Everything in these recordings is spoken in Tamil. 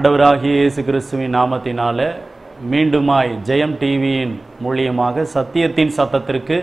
ஆண்டவராகிய இயேசு கிறிஸ்துவின் நாமத்தினால மீண்டுமாய் ஜெயம் டிவியின் மூலியமாக சத்தியத்தின் சத்தத்திற்கு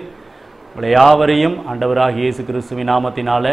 உங்களை யாவரையும் ஆண்டவராகிய இயேசு கிறிஸ்துவின் நாமத்தினால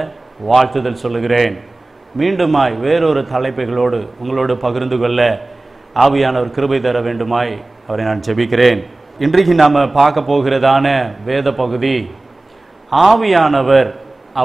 வாழ்த்துதல் சொல்லுகிறேன். மீண்டுமாய் வேறொரு தலைப்புகளோடு உங்களோடு பகிர்ந்து கொள்ள ஆவியானவர் கிருபை தர வேண்டுமாய் அவரை நான் ஜெபிக்கிறேன். இன்றைக்கு நாம் பார்க்க போகிறதான வேத பகுதி ஆவியானவர்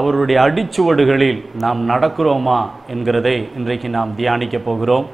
அவருடைய அடிச்சுவடுகளில் நாம் நடக்கிறோமா என்கிறதை இன்றைக்கு நாம் தியானிக்க போகிறோம்.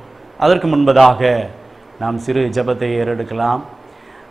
அதற்கு முன்பதாக நாம் சிறு ஜெபத்தை ஏறெடுக்கலாம்.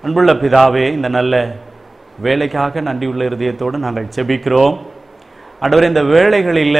அன்புள்ள பிதாவே இந்த நல்ல வேலைக்காக நன்றியுள்ள இருதயத்தோடு நாங்கள் செபிக்கிறோம் ஆண்டவரே இந்த வேலைகளில்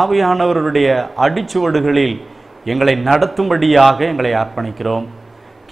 ஆவியானவருடைய அடிச்சுவடுகளில் எங்களை நடத்தும்படியாக எங்களை அர்ப்பணிக்கிறோம்.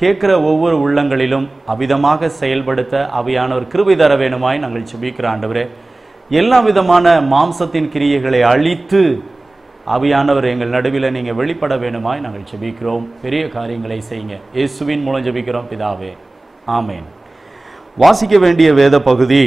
கேட்குற ஒவ்வொரு உள்ளங்களிலும் அவிதமாக செயல்படுத்த அவையானவர் கிருபை தர வேணுமாய் நாங்கள் செபிக்கிறோம் ஆண்டவரே. எல்லா விதமான மாம்சத்தின் கிரியைகளை அழித்து ஆவியானவர் எங்கள் நடுவில் நீங்கள் வெளிப்பட வேணுமாய் நாங்கள் ஜெபிக்கிறோம். பெரிய காரியங்களை செய்யுங்க. இயேசுவின் மூலம் ஜெபிக்கிறோம் பிதாவே. ஆமேன். வாசிக்க வேண்டிய வேத பகுதி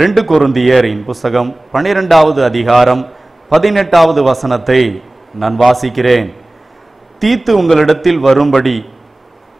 ரெண்டு கொருந்தியரின் புஸ்தகம் பன்னிரெண்டாவது அதிகாரம் பதினெட்டாவது வசனத்தை நான் வாசிக்கிறேன். தீத்து உங்களிடத்தில் வரும்படி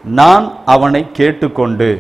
நான் அவனை கேட்டுக்கொண்டு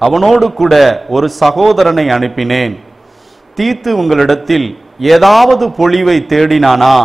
அவனோடு கூட ஒரு சகோதரனை அனுப்பினேன். தீத்து உங்களிடத்தில் ஏதாவது பொழிவை தேடினானா?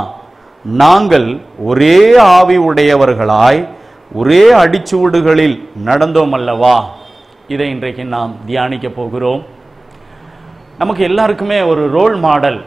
நாங்கள் ஒரே ஆவி உடையவர்களாய் ஒரே அடிச்சுவடுகளில் நடந்தோம் அல்லவா? இதை இன்றைக்கு நாம் தியானிக்க போகிறோம். நமக்கு எல்லாருக்குமே ஒரு ரோல் மாடல்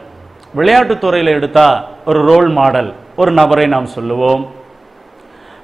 விளையாட்டுத்துறையில் துறையில் ஒரு ரோல் மாடல் ஒரு நபரை நாம் சொல்லுவோம்.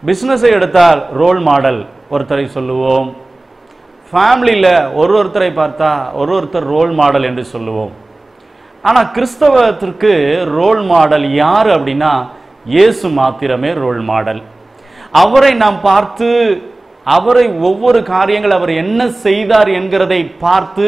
பிஸ்னஸை எடுத்தால் ரோல் மாடல் ஒருத்தரை சொல்லுவோம். ஃபேமிலியில் ஒரு ஒருத்தரை பார்த்தா ஒரு ஒருத்தர் ரோல் மாடல் என்று சொல்லுவோம். ஆனால் கிறிஸ்தவத்திற்கு ரோல் மாடல் யார் அப்படின்னா இயேசு மாத்திரமே ரோல் மாடல். அவரை நாம் பார்த்து அவரை ஒவ்வொரு காரியங்கள் அவர் என்ன செய்தார் என்கிறதை பார்த்து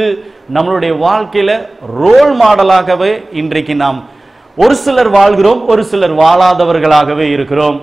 நம்மளுடைய வாழ்க்கையில ரோல் மாடலாகவே இன்றைக்கு நாம் ஒரு சிலர் வாழ்கிறோம் ஒரு சிலர் வாழாதவர்களாகவே இருக்கிறோம்.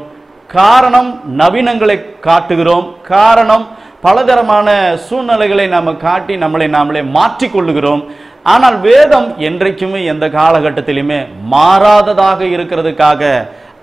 காரணம் நவீனங்களை காட்டுகிறோம். காரணம் பலதரமான சூழ்நிலைகளை நாம் காட்டி நம்மளை நாமளே மாற்றிக்கொள்ளுகிறோம். ஆனால் வேதம் என்றைக்குமே எந்த காலகட்டத்திலுமே மாறாததாக இருக்கிறதுக்காக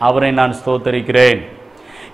அவரை நான் ஸ்தோத்தரிக்கிறேன்.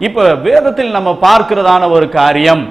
இப்ப வேதத்தில் நம்ம பார்க்கிறதான ஒரு காரியம்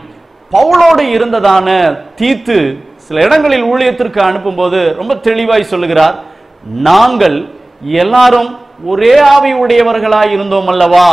பவுலோடு இருந்ததான தீத்து சில இடங்களில் ஊழியத்திற்கு அனுப்பும்போது ரொம்ப தெளிவாய் சொல்லுகிறார் நாங்கள் எல்லாரும் ஒரே ஆவி உடையவர்களாய் இருந்தோம் அல்லவா?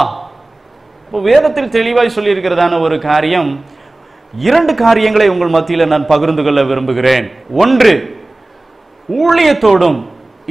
இப்போ வேதத்தில் தெளிவாய் சொல்லியிருக்கிறதான ஒரு காரியம் இரண்டு காரியங்களை உங்கள் மத்தியில் நான் பகிர்ந்து கொள்ள விரும்புகிறேன். ஒன்று ஊழியத்தோடும்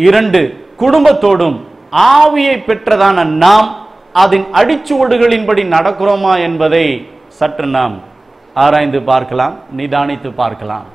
இரண்டு குடும்பத்தோடும் ஆவியை பெற்றதான நாம் அதன் அடிச்சுவடுகளின்படி நடக்கிறோமா என்பதை சற்று நாம் ஆராய்ந்து பார்க்கலாம் நிதானித்து பார்க்கலாம்.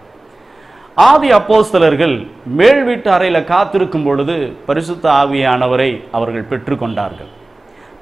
ஆதி அப்போஸ்தலர்கள் மேல் வீட்டு அறையில் காத்திருக்கும் பொழுது பரிசுத்த ஆவியானவரை அவர்கள் பெற்றுக்கொண்டார்கள்.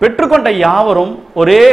பெற்றுக்கொண்ட யாவரும் ஒரே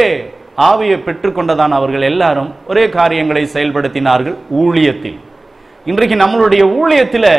ஆவியை பெற்றுக்கொண்டதான் அவர்கள் எல்லாரும் ஒரே காரியங்களை செயல்படுத்தினார்கள் ஊழியத்தில். இன்றைக்கு நம்மளுடைய ஊழியத்தில்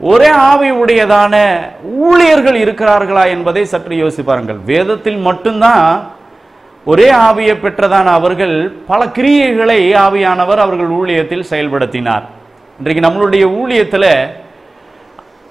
ஒரே ஆவி உடையதான ஊழியர்கள் இருக்கிறார்களா என்பதை சற்று யோசிப்பாருங்கள் வேதத்தில் மட்டும்தான் ஒரே ஆவியை பெற்றதான அவர்கள் பல கிரியைகளை ஆவியானவர் அவர்கள் ஊழியத்தில் செயல்படுத்தினார். இன்றைக்கு நம்மளுடைய ஊழியத்தில்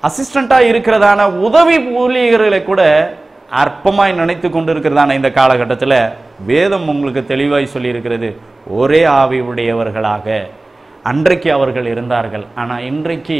அசிஸ்டண்டா இருக்கிறதான உதவி ஊழியர்களை கூட அற்பமாய் நினைத்து கொண்டிருக்கிறதான இந்த காலகட்டத்தில் வேதம் உங்களுக்கு தெளிவாய் சொல்லியிருக்கிறது. ஒரே ஆவி உடையவர்களாக அன்றைக்கு அவர்கள் இருந்தார்கள். ஆனால் இன்றைக்கு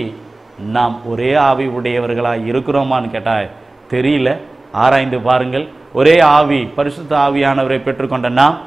நாம் ஒரே ஆவி உடையவர்களாக இருக்கிறோமான்னு கேட்டால் தெரியல. ஆராய்ந்து பாருங்கள். ஒரே ஆவி பரிசுத்த ஆவியானவரை பெற்றுக்கொண்ட நாம்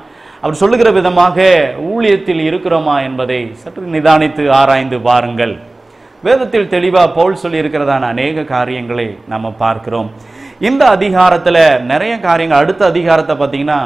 அவர் சொல்லுகிற விதமாக ஊழியத்தில் இருக்கிறோமா என்பதை சற்று நிதானித்து ஆராய்ந்து பாருங்கள். வேதத்தில் தெளிவாக பவுல் சொல்லியிருக்கிறதான அநேக காரியங்களை நம்ம பார்க்கிறோம். இந்த அதிகாரத்தில் நிறைய காரியங்கள் அடுத்த அதிகாரத்தை பார்த்தீங்கன்னா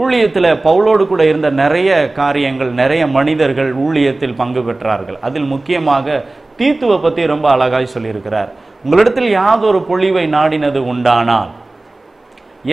ஊழியத்தில் பவுலோடு கூட இருந்த நிறைய காரியங்கள் நிறைய மனிதர்கள் ஊழியத்தில் பங்கு பெற்றார்கள். அதில் முக்கியமாக தீத்துவை பற்றி ரொம்ப அழகாய் சொல்லியிருக்கிறார். உங்களிடத்தில் யாதொரு பொழிவை நாடினது உண்டானால்?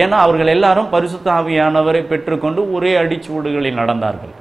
ஏன்னா அவர்கள் எல்லாரும் பரிசுத்த ஆவியானவரை பெற்றுக்கொண்டு ஒரே அடிச்சுவடுகளில் நடந்தார்கள்.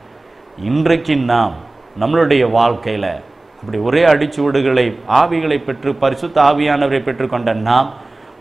இன்றைக்கு நாம் நம்மளுடைய வாழ்க்கையில் அப்படி ஒரே அடிச்சுவடுகளை ஆவிகளை பெற்று பரிசுத்த ஆவியானவரை பெற்றுக்கொண்ட நாம்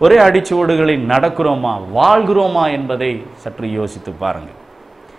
ஒரே அடிச்சுவடுகளை நடக்கிறோமா வாழ்கிறோமா என்பதை சற்று யோசித்து பாருங்கள்.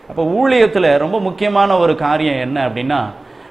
அப்போ ஊழியத்தில் ரொம்ப முக்கியமான ஒரு காரியம் என்ன அப்படின்னா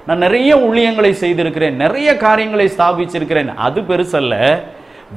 நான் நிறைய ஊழியங்களை செய்திருக்கிறேன் நிறைய காரியங்களை ஸ்தாபிச்சிருக்கிறேன். அது பெருசல்ல.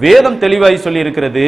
வேதம் தெளிவாய் சொல்லியிருக்கிறது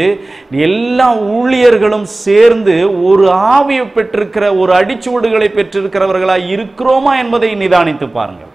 எல்லா ஊழியர்களும் சேர்ந்து ஒரு ஆவியை பெற்றிருக்கிற ஒரு அடிச்சுவடுகளை பெற்றிருக்கிறவர்களாக இருக்கிறோமா என்பதை நிதானித்து பாருங்கள்.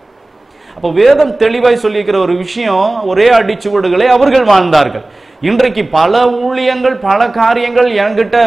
அப்போ வேதம் தெளிவாய் சொல்லியிருக்கிற ஒரு விஷயம் ஒரே அடிச்சுவடுகளை அவர்கள் வாழ்ந்தார்கள். இன்றைக்கு பல ஊழியங்கள் பல காரியங்கள் என்கிட்ட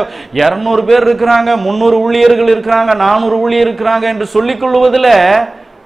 இரநூறு பேர் இருக்கிறாங்க முந்நூறு ஊழியர்கள் இருக்கிறாங்க நானூறு ஊழியர் இருக்கிறாங்க என்று சொல்லிக் கொள்வதில்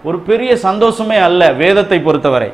ஒரு பெரிய சந்தோஷமே அல்ல வேதத்தை பொறுத்தவரை.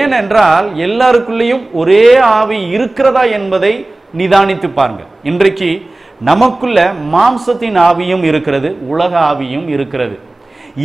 ஏனென்றால் எல்லாருக்குள்ளேயும் ஒரே ஆவி இருக்கிறதா என்பதை நிதானித்து பாருங்கள். இன்றைக்கு நமக்குள்ள மாம்சத்தின் ஆவியும் இருக்கிறது உலக ஆவியும் இருக்கிறது.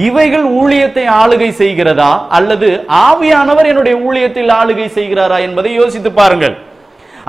இவைகள் ஊழியத்தை ஆளுகை செய்கிறதா அல்லது ஆவியானவர் என்னுடைய ஊழியத்தில் ஆளுகை செய்கிறாரா என்பதை யோசித்து பாருங்கள்.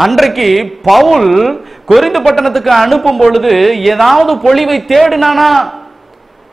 அன்றைக்கு பவுல் கொரிந்து பட்டணத்துக்கு அனுப்பும் பொழுது ஏதாவது பொழிவை தேடினானா?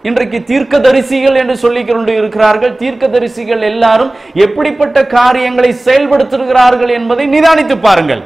இன்றைக்கு தீர்க்கதரிசிகள் என்று சொல்லிக் கொண்டு இருக்கிறார்கள். தீர்க்கதரிசிகள் எல்லாரும் எப்படிப்பட்ட காரியங்களை செயல்படுத்துகிறார்கள் என்பதை நிதானித்து பாருங்கள்.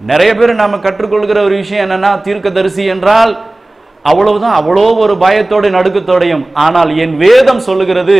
நிறைய பேர் நாம கற்றுக்கொள்கிற ஒரு விஷயம் என்னன்னா தீர்க்கதரிசி என்றால் அவ்வளவுதான் அவ்வளோ ஒரு பயத்தோட நடுக்கத்தோடையும். ஆனால் என் வேதம் சொல்லுகிறது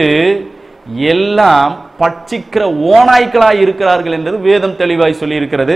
எல்லாம் பட்சிக்கிற ஓநாய்களாய் இருக்கிறார்கள் என்றது வேதம் தெளிவாய் சொல்லி இருக்கிறது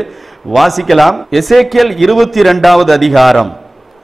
வாசிக்கலாம். எசேக்கியல் இருபத்தி இரண்டாவது அதிகாரம்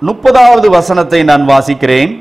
முப்பதாவது வசனத்தை நான் வாசிக்கிறேன்.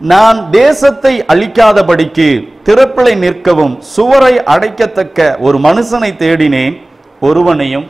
நான் தேசத்தை அழிக்காதபடிக்கு திறப்பிலை நிற்கவும் சுவரை அடைக்கத்தக்க ஒரு மனுஷனை தேடினேன் ஒருவனையும்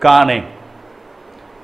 காணேன்.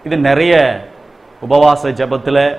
இது நிறைய உபவாச ஜபத்தில்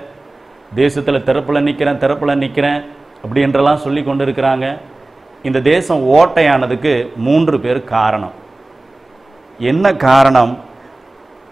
தேசத்தில் திறப்பில் நிற்கிறேன் திறப்பில் நிற்கிறேன் அப்படின்றலாம் சொல்லி கொண்டு இருக்கிறாங்க இந்த தேசம் ஓட்டையானதுக்கு மூன்று பேர் காரணம். என்ன காரணம்?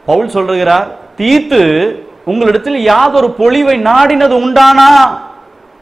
பவுல் சொல்கிறார் தீத்து உங்களிடத்தில் யாதொரு பொழிவை நாடினது உண்டானா?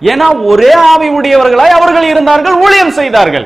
ஏன்னா ஒரே ஆவி உடையவர்களாய் அவர்கள் இருந்தார்கள் ஊழியம் செய்தார்கள்.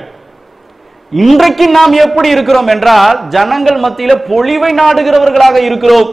இன்றைக்கு நாம் எப்படி இருக்கிறோம் என்றால் ஜனங்கள் மத்தியில பொழிவை நாடுகிறவர்களாக இருக்கிறோம்.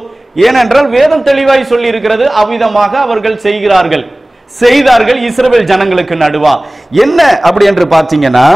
ஏனென்றால் வேதம் தெளிவாய் சொல்லி இருக்கிறது அவ்விதமாக அவர்கள் செய்கிறார்கள். செய்தார்கள் இஸ்ரேல் ஜனங்களுக்கு நடுவா. என்ன அப்படி என்று பார்த்தீங்கன்னா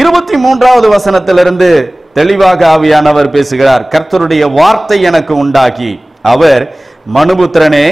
இருபத்தி மூன்றாவது வசனத்திலிருந்து தெளிவாக ஆவியானவர் பேசுகிறார். கர்த்தருடைய வார்த்தை எனக்கு உண்டாகி. அவர் மனுபுத்திரனே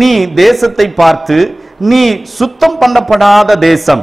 நீ தேசத்தை பார்த்து நீ சுத்தம் பண்ணப்படாத தேசம்.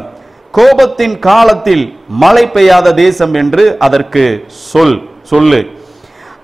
கோபத்தின் காலத்தில் மழை பெய்யாத தேசம் என்று அதற்கு சொல் சொல்லு.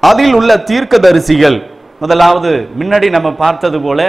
அதில் உள்ள தீர்க்கதரிசிகள் முதலாவது முன்னாடி நம்ம பார்த்தது போல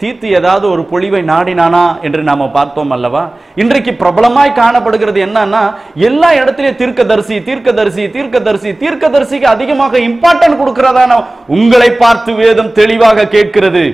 தீத்து ஏதாவது ஒரு பொழிவை நாடினானா என்று நாம பார்த்தோம் அல்லவா? இன்றைக்கு பிரபலமாய் காணப்படுகிறது என்னன்னா எல்லா இடத்துலையும் தீர்க்கதரிசி தீர்க்கதரிசி தீர்க்கதரிசி தீர்க்கதரிசிக்கு அதிகமாக இம்பார்ட்டன்ட் கொடுக்கிறதான உங்களை பார்த்து வேதம் தெளிவாக கேட்கிறது.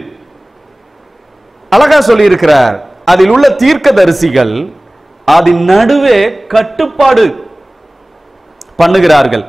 அழகா சொல்லியிருக்கிறார். அதில் உள்ள தீர்க்கதரிசிகள் அதன் நடுவே கட்டுப்பாடு பண்ணுகிறார்கள்.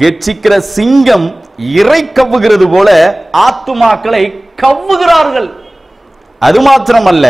கெட்சிக்கிற சிங்கம் இறை கவ்வுகிறது போல ஆத்துமாக்களை கவ்வுகிறார்கள். அது மாத்திரமல்ல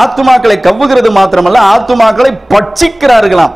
ஆத்துமாக்களை கவ்வுகிறது மாத்திரமல்ல ஆத்துமாக்களை பட்சிக்கிறார்களாம்.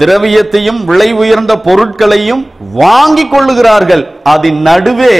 திரவியத்தையும் விலை உயர்ந்த பொருட்களையும் வாங்கி கொள்ளுகிறார்கள். அதன் நடுவே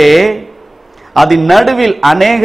அதன் நடுவில் அநேக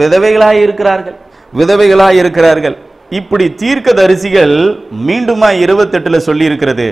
விதவைகளாய் இருக்கிறார்கள். விதவைகளாய் இருக்கிறார்கள். இப்படி தீர்க்கதரிசிகள் மீண்டுமா இருபத்தெட்டுல சொல்லி இருக்கிறது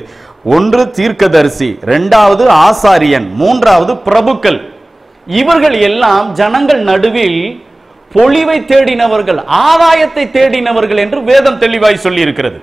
ஒன்று தீர்க்கதரிசி இரண்டாவது ஆசாரியன் மூன்றாவது பிரபுக்கள். இவர்கள் எல்லாம் ஜனங்கள் நடுவில் பொழிவை தேடினவர்கள் ஆதாயத்தை தேடினவர்கள் என்று வேதம் தெளிவாய் சொல்லி இருக்கிறது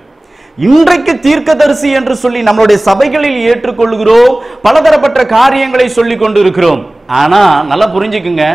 இன்றைக்கு தீர்க்கதரிசி என்று சொல்லி நம்மளுடைய சபைகளில் ஏற்றுக்கொள்கிறோம் பலதரப்பட்ட காரியங்களை சொல்லி இருக்கிறோம் ஆனால் நல்லா புரிஞ்சுக்குங்க.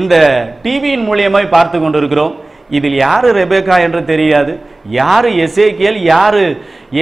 இந்த டிவியின் மூலியமாய் பார்த்து கொண்டிருக்கிறோம். இதில் யார் ரெபேக்கா என்று தெரியாது. யார் எசேக்கியல் யார்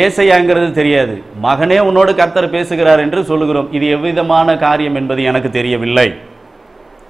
ஏசையாங்கிறது தெரியாது. மகனே உன்னோடு கர்த்தர் பேசுகிறார் என்று சொல்லுகிறோம். இது எவ்விதமான காரியம் என்பது எனக்கு தெரியவில்லை.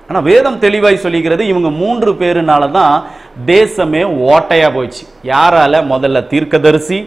ஆனால் வேதம் தெளிவாய் சொல்லிக்கிறது இவங்க மூன்று பேருனால தான் தேசமே ஓட்டையாக போயிடுச்சு யாரால்? முதல்ல தீர்க்கதரிசி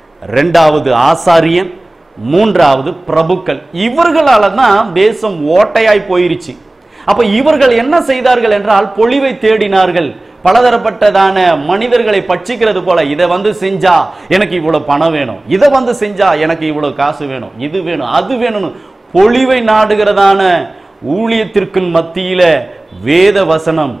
ரெண்டாவது ஆசாரியன் மூன்றாவது பிரபுக்கள். இவர்களால தான் தேசம் ஓட்டையாய் போயிருச்சு. அப்ப இவர்கள் என்ன செய்தார்கள் என்றால் பொழிவை தேடினார்கள். பலதரப்பட்டதான மனிதர்களை பட்சிக்கிறது போல இதை வந்து செஞ்சா எனக்கு இவ்வளவு பணம் வேணும். இதை வந்து செஞ்சா எனக்கு இவ்வளவு காசு வேணும். இது வேணும் அது வேணும்னு பொழிவை நாடுகிறதான ஊழியத்திற்கு மத்தியில வேத வசனம்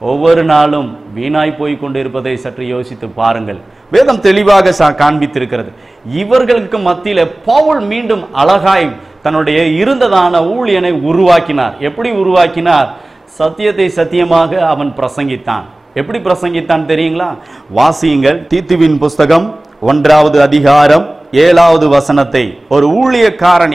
ஒவ்வொரு நாளும் வீணாய் போய் கொண்டிருப்பதை சற்று யோசித்து பாருங்கள். வேதம் தெளிவாக சா- காண்பித்திருக்கிறது. இவர்களுக்கு மத்தியில பவுல் மீண்டும் அழகாய் தன்னுடைய இருந்ததான ஊழியனை உருவாக்கினார். எப்படி உருவாக்கினார்? சத்தியத்தை சத்தியமாக அவன் பிரசங்கித்தான். எப்படி பிரசங்கித்தான் தெரியுங்களா? வாசியுங்கள். தீத்துவின் புஸ்தகம் ஒன்றாவது அதிகாரம் ஏழாவது வசனத்தை. ஒரு ஊழியக்காரன்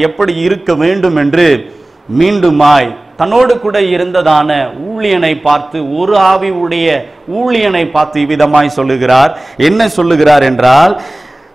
எப்படி இருக்க வேண்டும் என்று மீண்டுமாய் தன்னோடு கூட இருந்ததான ஊழியனை பார்த்து ஒரு ஆவி உடைய ஊழியனை பார்த்து இவ்விதமாய் சொல்லுகிறார். என்ன சொல்லுகிறார் என்றால்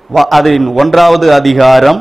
அதன் ஒன்றாவது அதிகாரம்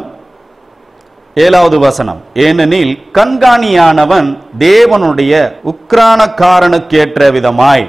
ஏழாவது வசனம். ஏனெனில் கண்காணியானவன் தேவனுடைய உக்ரானக்காரனுக்கேற்ற விதமாய்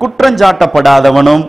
குற்றஞ்சாட்டப்படாதவனும்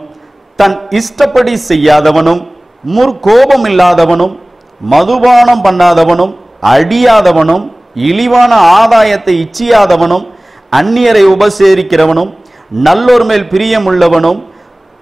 தன் இஷ்டப்படி செய்யாதவனும் முற்கோபம் இல்லாதவனும் மதுபானம் பண்ணாதவனும் அடியாதவனும் இழிவான ஆதாயத்தை இச்சியாதவனும் அந்நியரை உபசேரிக்கிறவனும் நல்லோர் மேல் பிரியமுள்ளவனும்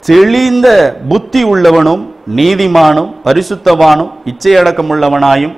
தெளிந்த புத்தி உள்ளவனும் நீதிமானும் பரிசுத்தவானும் இச்சையடக்கமுள்ளவனாயும்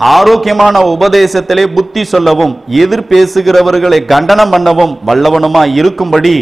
ஆரோக்கியமான உபதேசத்திலே புத்தி சொல்லவும் எதிர் பேசுகிறவர்களை கண்டனம் பண்ணவும் வல்லவனுமாய் இருக்கும்படி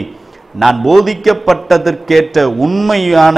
நான் போதிக்கப்பட்டதற்கேற்ற உண்மையான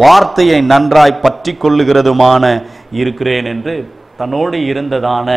வார்த்தையை நன்றாய் பற்றி கொள்ளுகிறதுமான இருக்கிறேன் என்று தன்னோடு இருந்ததான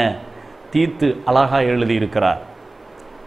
தீத்து அழகா எழுதியிருக்கிறார்.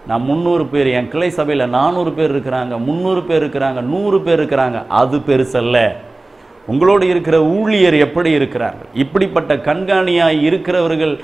நான் முந்நூறு பேர் என் கிளை சபையில் நானூறு பேர் இருக்கிறாங்க முந்நூறு பேர் இருக்கிறாங்க நூறு பேர் இருக்கிறாங்க. அது பெருசல்ல உங்களோடு இருக்கிற ஊழியர் எப்படி இருக்கிறார்கள்? இப்படிப்பட்ட கண்காணியாய் இருக்கிறவர்கள்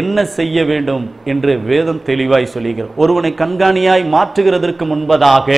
என்ன செய்ய வேண்டும் என்று வேதம் தெளிவாய் சொல்லுகிறது. ஒருவனை கண்காணியாய் மாற்றுகிறதற்கு முன்பதாக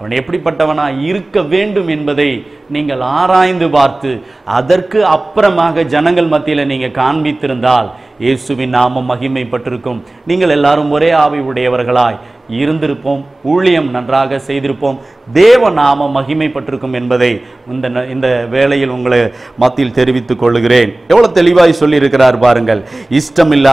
அவன் எப்படிப்பட்டவனா இருக்க வேண்டும் என்பதை நீங்கள் ஆராய்ந்து பார்த்து அதற்கு அப்புறமாக ஜனங்கள் மத்தியில் நீங்கள் காண்பித்திருந்தால் இயேசுவின் நாமம் மகிமைப்பட்டிருக்கும். நீங்கள் எல்லாரும் ஒரே ஆவி உடையவர்களாய் இருந்திருப்போம் ஊழியம் நன்றாக செய்திருப்போம். தேவ நாமம் மகிமைப்பட்டிருக்கும் என்பதை இந்த ந- இந்த வேளையில் உங்களை மத்தியில் தெரிவித்துக் கொள்கிறேன் எவ்வளவு தெளிவாய் சொல்லியிருக்கிறார் பாருங்கள். இஷ்டம் இல்ல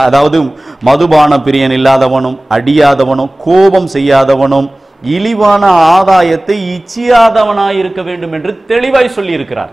அதாவது மதுபான பிரியன் இல்லாதவனும் அடியாதவனும் கோபம் செய்யாதவனும் இழிவான ஆதாயத்தை இச்சியாதவனாய் இருக்க வேண்டும் என்று தெளிவாய் சொல்லியிருக்கிறார்.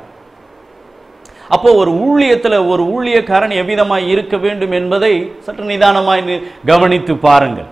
அப்போ ஒரு ஊழியத்தில் ஒரு ஊழியக்காரன் எவ்விதமாய் இருக்க வேண்டும் என்பதை சற்று நிதானமாய் கவனித்து பாருங்கள்.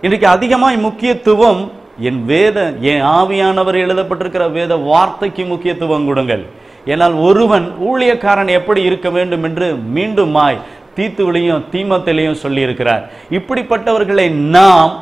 இன்றைக்கு அதிகமாய் முக்கியத்துவம் என் வேத என் ஆவியானவர் எழுதப்பட்டிருக்கிற வேத வார்த்தைக்கு முக்கியத்துவம் கொடுங்கள். ஏனால் ஒருவன் ஊழியக்காரன் எப்படி இருக்க வேண்டும் என்று மீண்டுமாய் தீத்துவிலையும் தீமத்திலையும் சொல்லியிருக்கிறார். இப்படிப்பட்டவர்களை நாம்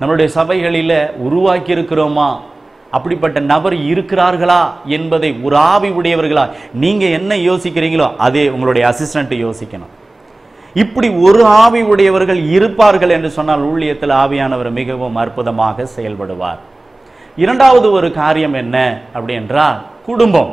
நம்மளுடைய சபைகளில் உருவாக்கி இருக்கிறோமா அப்படிப்பட்ட நபர் இருக்கிறார்களா என்பதை ஒரு ஆவி உடையவர்களா? நீங்கள் என்ன யோசிக்கிறீங்களோ அதே உங்களுடைய அசிஸ்டன்ட் யோசிக்கணும். இப்படி ஒரு ஆவி உடையவர்கள் இருப்பார்கள் என்று சொன்னால் ஊழியத்தில் ஆவியானவர் மிகவும் அற்புதமாக செயல்படுவார். இரண்டாவது ஒரு காரியம் என்ன அப்படி என்றால் குடும்பம்.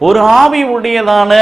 ஒரு ஆவி உடையதான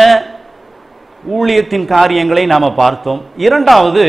ஊழியத்தின் காரியங்களை நாம் பார்த்தோம். இரண்டாவது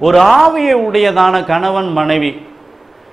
ஒரு ஆவியை உடையதான கணவன் மனைவி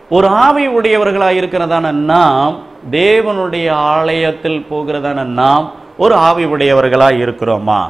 ஒரு ஆவி உடையவர்களாக இருக்கிறதான நாம் தேவனுடைய ஆலயத்தில் போகிறதான நாம் ஒரு ஆவி உடையவர்களாக இருக்கிறோமா?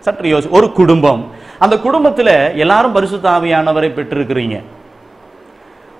சற்று யோசி ஒரு குடும்பம். அந்த குடும்பத்தில் எல்லாரும் பரிசுத்த ஆவியானவரை பெற்றிருக்கிறீங்க.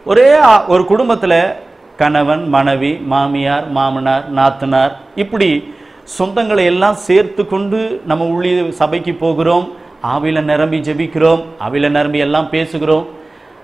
ஒரே ஆ- ஒரு குடும்பத்தில் கணவன் மனைவி மாமியார் மாமனார் நாத்தனார் இப்படி சொந்தங்களை எல்லாம் சேர்த்து கொண்டு நம்ம உள்ளே சபைக்கு போகிறோம். ஆவில நிரம்பி ஜெபிக்கிறோம் ஆவில நிரம்பி எல்லாம் பேசுகிறோம்.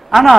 ஆனா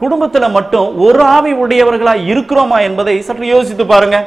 குடும்பத்துல மட்டும் ஒரு ஆவி உடையவர்களா இருக்கிறோமா என்பதை சற்று யோசித்து பாருங்க.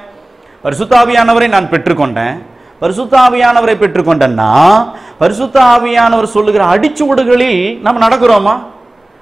பரிசுத்தாவியானவரை நான் பெற்றுக்கொண்டேன். பரிசுத்தாவியானவரை பெற்றுக்கொண்டேன்னா பரிசுத்த ஆவியானவர் சொல்லுகிற அடிச்சுவடுகளில் நாம் நடக்கிறோமா?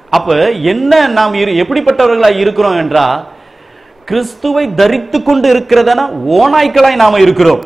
அப்ப என்ன நாம் இரு எப்படிப்பட்டவர்களா இருக்கிறோம் என்றால் கிறிஸ்துவை தரித்து கொண்டு இருக்கிறதான ஓநாய்க்களாய் நாம இருக்கிறோம்.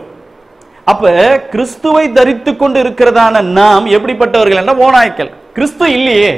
அப்ப கிறிஸ்துவை தரித்து கொண்டு இருக்கிறதான நாம் எப்படிப்பட்டவர்கள் என்ன ஓநாய்க்கள். கிறிஸ்து இல்லையே.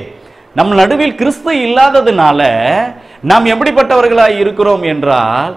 நம் நடுவில் கிறிஸ்து இல்லாததுனால நாம் எப்படிப்பட்டவர்களாய் இருக்கிறோம் என்றால்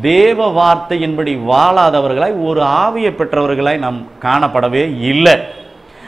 தேவ வார்த்தையின்படி வாழாதவர்களாய் ஒரு ஆவியை பெற்றவர்களாய் நாம் காணப்படவே இல்லை.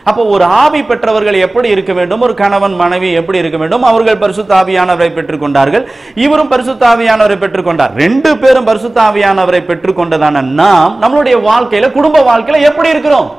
அப்போ ஒரு ஆவி பெற்றவர்கள் எப்படி இருக்க வேண்டும்? ஒரு கணவன் மனைவி எப்படி இருக்க வேண்டும்? அவர்கள் பரிசுத்தாவியானவரை பெற்றுக்கொண்டார்கள். இவரும் பரிசுத்தாவியானவரை பெற்றுக்கொண்டார். ரெண்டு பேரும் பரிசுத்தாவியானவரை பெற்றுக்கொண்டதான நாம் நம்மளுடைய வாழ்க்கையில குடும்ப வாழ்க்கையில எப்படி இருக்கிறோம்?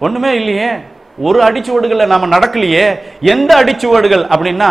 ஒண்ணுமே இல்லையே. ஒரு அடிச்சுவடுகளை நாம நடக்கலையே. எந்த அடிச்சுவடுகள் அப்படின்னா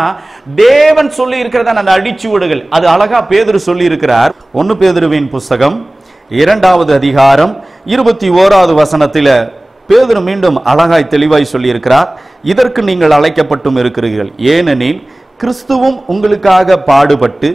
தேவன் சொல்லி இருக்கிறதான அந்த அடிச்சுவடுகள். அது அழகா பேதுரு சொல்லி இருக்கிறார் ஒன்னு பேதுருவின் புஸ்தகம் இரண்டாவது அதிகாரம் இருபத்தி ஓராவது வசனத்தில் பேதர் மீண்டும் அழகாய் தெளிவாய் சொல்லியிருக்கிறார். இதற்கு நீங்கள் அழைக்கப்பட்டும் இருக்கிறீர்கள். ஏனெனில் கிறிஸ்துவும் உங்களுக்காக பாடுபட்டு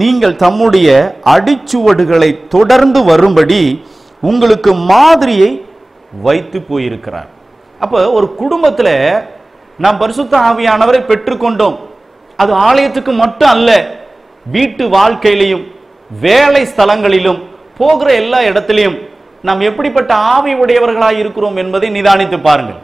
நீங்கள் தம்முடைய அடிச்சுவடுகளை தொடர்ந்து வரும்படி உங்களுக்கு மாதிரியை வைத்து போயிருக்கிறார். அப்போ ஒரு குடும்பத்தில் நாம் பரிசுத்த ஆவியானவரை பெற்றுக்கொண்டோம். அது ஆலயத்துக்கு மட்டும் அல்ல வீட்டு வாழ்க்கையிலையும் வேலை ஸ்தலங்களிலும் போகிற எல்லா இடத்துலையும் நாம் எப்படிப்பட்ட ஆவி உடையவர்களாக இருக்கிறோம் என்பதை நிதானித்து பாருங்கள்.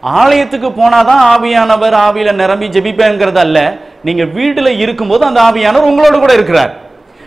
ஆலயத்துக்கு போனாதான் ஆவியானவர் ஆவியில நிரம்பி ஜெபிப்பேங்கிறது அல்ல. நீங்க வீட்டில் இருக்கும்போது அந்த ஆவியானவர் உங்களோட கூட இருக்கிறார்.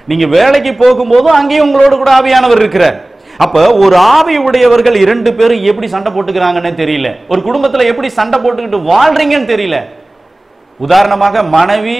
நீங்க வேலைக்கு போகும்போதும் அங்கேயும் உங்களோட கூட ஆவியானவர் இருக்கிறார். அப்ப ஒரு ஆவி உடையவர்கள் இரண்டு பேரும் எப்படி சண்டை போட்டுக்கிறாங்கன்னு தெரியல. ஒரு குடும்பத்துல எப்படி சண்டை போட்டுக்கிட்டு வாழ்றீங்கன்னு தெரியல. உதாரணமாக மனைவி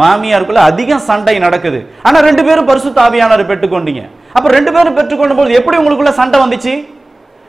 மாமியாருக்குள்ள அதிகம் சண்டை நடக்குது. ஆனா ரெண்டு பேரும் பரிசு தாவியானவர் பெற்றுக்கொண்டீங்க. அப்ப ரெண்டு பேரும் பெற்றுக்கொண்ட போது எப்படி உங்களுக்குள்ள சண்டை வந்துச்சு?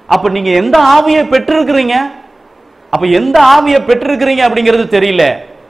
அப்ப நீங்க எந்த ஆவியை பெற்றிருக்கிறீங்க? அப்ப எந்த ஆவியை பெற்றிருக்கிறீங்க அப்படிங்கிறது தெரியல.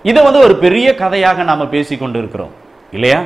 இதை வந்து ஒரு பெரிய கதையாக நாம பேசிக்கொண்டு இருக்கிறோம் இல்லையா?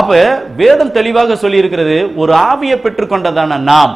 அப்ப வேதம் தெளிவாக சொல்லி இருக்கிறது ஒரு ஆவியை பெற்றுக்கொண்டதான நாம்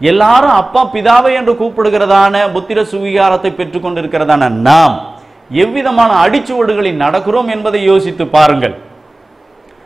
எல்லாரும் அப்பா பிதாவை என்று கூப்பிடுகிறதான புத்திர சுவிகாரத்தை பெற்றுக்கொண்டிருக்கிறதான நாம் எவ்விதமான அடிச்சுவடுகளில் நடக்கிறோம் என்பதை யோசித்து பாருங்கள்.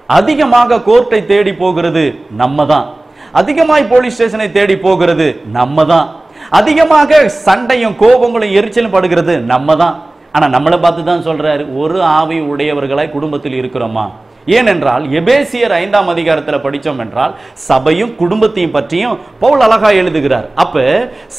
அதிகமாக கோர்ட்டை தேடி போகிறது நம்ம தான் அதிகமாய் போலீஸ் ஸ்டேஷனை தேடி போகிறது நம்ம தான் அதிகமாக சண்டையும் கோபங்களும் எரிச்சலும் படுகிறது நம்ம தான் ஆனா நம்மளை பார்த்து தான் சொல்றாரு ஒரு ஆவி உடையவர்களாய் குடும்பத்தில் இருக்கிறோமா? ஏனென்றால் எபேசியர் ஐந்தாம் அதிகாரத்தில் படித்தோம் என்றால் சபையும் குடும்பத்தையும் பற்றியும் பவுல் அழகா எழுதுகிறார். அப்ப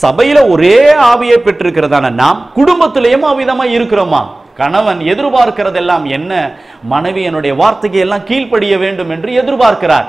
சபையில ஒரே ஆவியை பெற்றிருக்கிறதான நாம் குடும்பத்திலேயும் அவ்விதமா இருக்கிறோமா? கணவன் எதிர்பார்க்கிறதெல்லாம் என்ன? மனைவி என்னுடைய வார்த்தைக்கு எல்லாம் கீழ்ப்படிய வேண்டும் என்று எதிர்பார்க்கிறார்.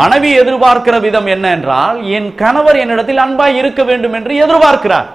மனைவி எதிர்பார்க்கிற விதம் என்ன என்றால் என் கணவர் என்னிடத்தில் அன்பாய் இருக்க வேண்டும் என்று எதிர்பார்க்கிறார்.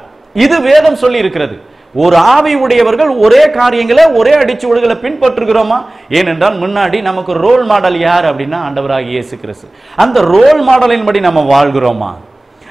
இது வேதம் சொல்லி இருக்கிறது ஒரு ஆவி உடையவர்கள் ஒரே காரியங்களை ஒரே அடிச்சுவடுகளை பின்பற்றுகிறோமா? ஏனென்றால் முன்னாடி நமக்கு ரோல் மாடல் யார் அப்படின்னா ஆண்டவராக இயேசு கிறிஸ்து. அந்த ரோல் மாடலின்படி நம்ம வாழ்கிறோமா?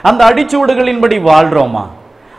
அந்த அடிச்சுவடுகளின்படி வாழ்கிறோமா?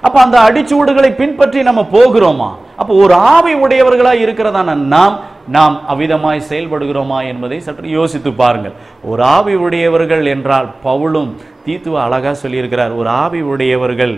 அப்ப அந்த அடிச்சுவடுகளை பின்பற்றி நம்ம போகிறோமா? அப்ப ஒரு ஆவி உடையவர்களா இருக்கிறதான நாம் நாம் அவ்விதமாய் செயல்படுகிறோமா என்பதை சற்று யோசித்து பாருங்கள். ஒரு ஆவி உடையவர்கள் என்றால் பவுலும் தீத்துவ அழகா சொல்லியிருக்கிறார் ஒரு ஆவி உடையவர்கள்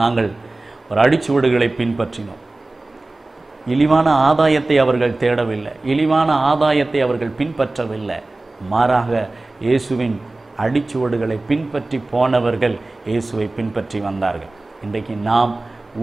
நாங்கள் ஒரு அடிச்சுவடுகளை பின்பற்றினோம். இழிவான ஆதாயத்தை அவர்கள் தேடவில்லை. இழிவான ஆதாயத்தை அவர்கள் பின்பற்றவில்லை. மாறாக இயேசுவின் அடிச்சுவடுகளை பின்பற்றி போனவர்கள் இயேசுவை பின்பற்றி வந்தார்கள். இன்றைக்கு நாம்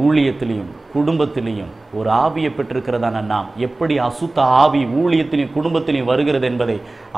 ஊழியத்திலையும் குடும்பத்திலையும் ஒரு ஆவியை பெற்றிருக்கிறதான நாம் எப்படி அசுத்த ஆவி ஊழியத்திலையும் குடும்பத்திலையும் வருகிறது என்பதை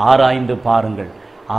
ஆராய்ந்து பாருங்கள்.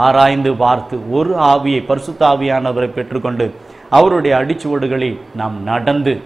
ஆராய்ந்து பார்த்து ஒரு ஆவியை பரிசுத்த ஆவியானவரை பெற்றுக்கொண்டு அவருடைய அடிச்சுவடுகளில் நாம் நடந்து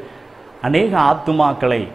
அநேக ஆத்துமாக்களை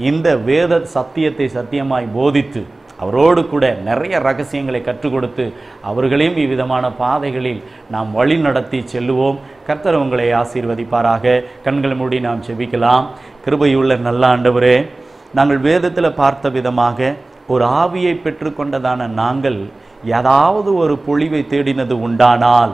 இந்த வேத சத்தியத்தை சத்தியமாய் போதித்து அவரோடு கூட நிறைய ரகசியங்களை கற்றுக் கொடுத்து அவர்களையும் இவ்விதமான பாதைகளில் நாம் வழி நடத்தி செல்லுவோம். கர்த்தர் உங்களை ஆசீர்வதிப்பாராக. கண்கள் மூடி நாம் செபிக்கலாம். கிருபையுள்ள நல்ல ஆண்டவரே நாங்கள் வேதத்தில் பார்த்த விதமாக ஒரு ஆவியை பெற்றுக்கொண்டதான நாங்கள் ஏதாவது ஒரு பொழிவை தேடினது உண்டானால்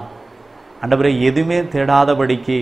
ஆண்டவரை எதுவுமே தேடாதபடிக்கு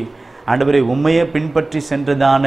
ஆண்டவரை உண்மையை பின்பற்றி சென்றதான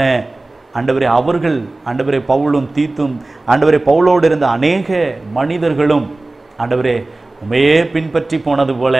ஆண்டவரை அவர்கள் ஆண்டவரை பவுலும் தீத்தும் ஆண்டவரை பவுலோடு இருந்த அநேக மனிதர்களும் ஆண்டவரே உண்மையே பின்பற்றி போனது போல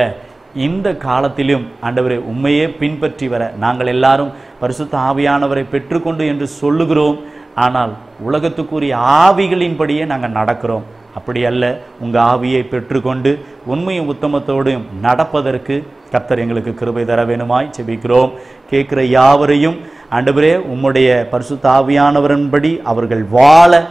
இந்த காலத்திலும் ஆண்டவரை உண்மையே பின்பற்றி வர நாங்கள் எல்லாரும் பரிசுத்த ஆவியானவரை பெற்றுக்கொண்டு என்று சொல்லுகிறோம். ஆனால் உலகத்துக்குரிய ஆவிகளின்படியே நாங்கள் நடக்கிறோம். அப்படி அல்ல உங்கள் ஆவியை பெற்றுக்கொண்டு உண்மையும் உத்தமத்தோடும் நடப்பதற்கு கர்த்தர் எங்களுக்கு கிருபை தர வேணுமாய் செபிக்கிறோம் கேட்குற யாவரையும் ஆண்டவரே உம்முடைய பரிசுத்த ஆவியானவரின்படி அவர்கள் வாழ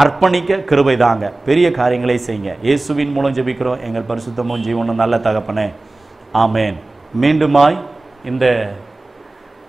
அர்ப்பணிக்க கிருபை தாங்க. பெரிய காரியங்களை செய்யுங்க. இயேசுவின் மூலம் ஜெபிக்கிறோம். எங்கள் பரிசுத்தமும் ஜீவனும் நல்ல தகப்பனே. ஆமேன். மீண்டுமாய் இந்த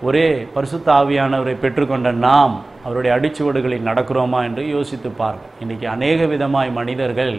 ஒரே பரிசுத்த ஆவியானவரை பெற்றுக்கொண்ட நாம் அவருடைய அடிச்சுவடுகளில் நடக்கிறோமா என்று யோசித்து பாருங்கள். இன்னைக்கு அநேக விதமாய் மனிதர்கள்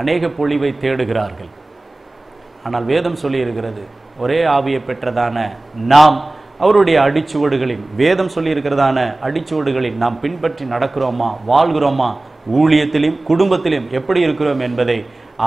அநேக பொழிவை தேடுகிறார்கள். ஆனால் வேதம் சொல்லியிருக்கிறது ஒரே ஆவியை பெற்றதான நாம் அவருடைய அடிச்சுவடுகளில் வேதம் சொல்லியிருக்கிறதான அடிச்சுவடுகளில் நாம் பின்பற்றி நடக்கிறோமா வாழ்கிறோமா ஊழியத்திலும் குடும்பத்திலும் எப்படி இருக்கிறோம் என்பதை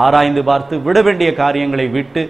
ஆராய்ந்து பார்த்து விட வேண்டிய காரியங்களை விட்டு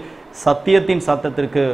சத்தியத்தின் சத்தத்திற்கு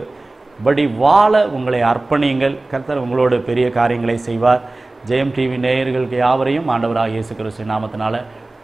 படி வாழ உங்களை அர்ப்பணியுங்கள். கர்த்தர் உங்களோடு பெரிய காரியங்களை செய்வார். ஜெயம் டிவி நேயர்களுக்கு யாவரையும் ஆண்டவராக இயேசு கிறிஸ்து நாமத்தினால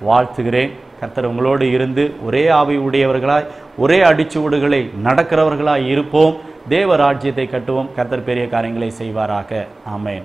வாழ்த்துகிறேன். கர்த்தர் உங்களோடு இருந்து ஒரே ஆவி உடையவர்களாய் ஒரே அடிச்சுவடுகளை நடக்கிறவர்களாய் இருப்போம். தேவ ராஜ்யத்தை கட்டுவோம். கர்த்தர் பெரிய காரியங்களை செய்வாராக. ஆமேன்.